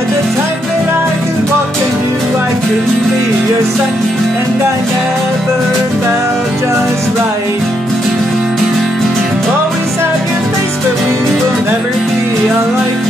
By the time that I could walk and knew I couldn't be your son, and I never felt just right. Always had your face, but we will never be alike.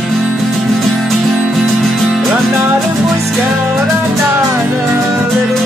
I'm not a Boy Scout, I'm not a Little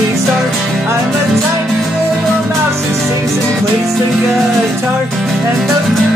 League star. I'm a tiny little mouse who sings and plays the guitar, and the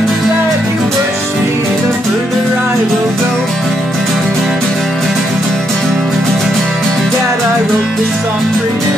I wrote this song for you.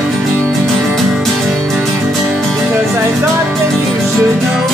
Because I thought that you should know.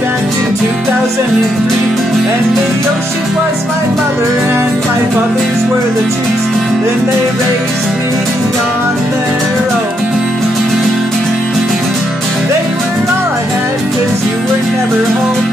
back in 2003 And the ocean was my mother and my brothers were the trees Then they raised me never home.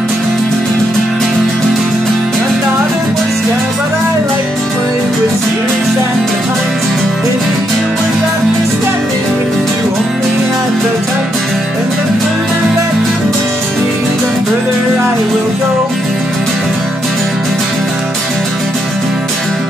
I'm not a Scout but I like to play with cedars and the pines If you would understand me if you only had the time And the further that you push me the further I will go.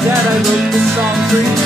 Dad, I wrote this song for you.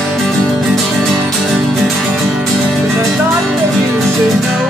Cause I thought that you should know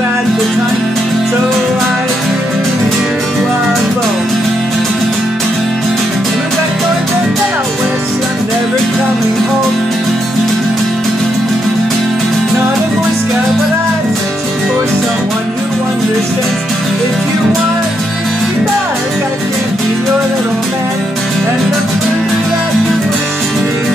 at the time. So I